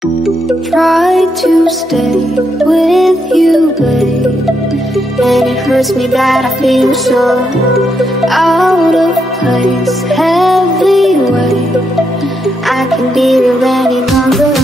Try to stay with you, babe. And it hurts me that I feel so out of place. Heavy weight. I can be your any number.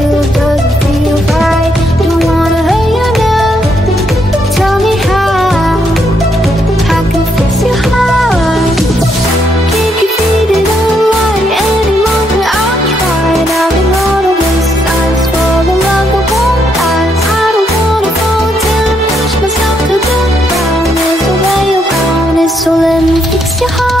Let me fix your heart.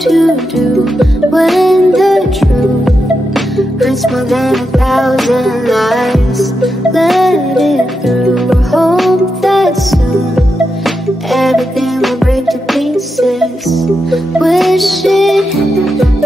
To do when the truth hurts more than a thousand lies? Let it through. Hope that soon everything will break to pieces. Wish it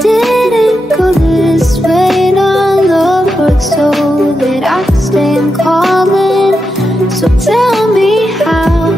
didn't go this way. On love works so that I could stay and calling. So tell me how.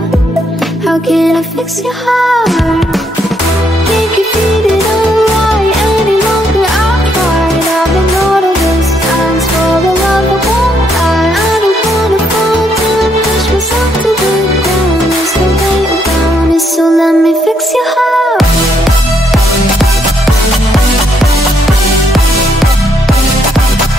How can I fix your heart?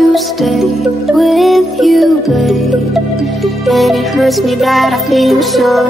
To stay with you, babe. And it hurts me that I feel so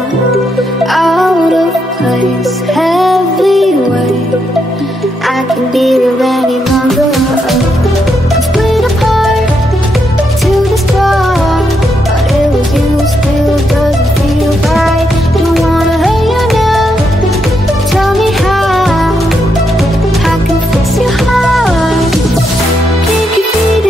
out of place. Heavy weight. I can be.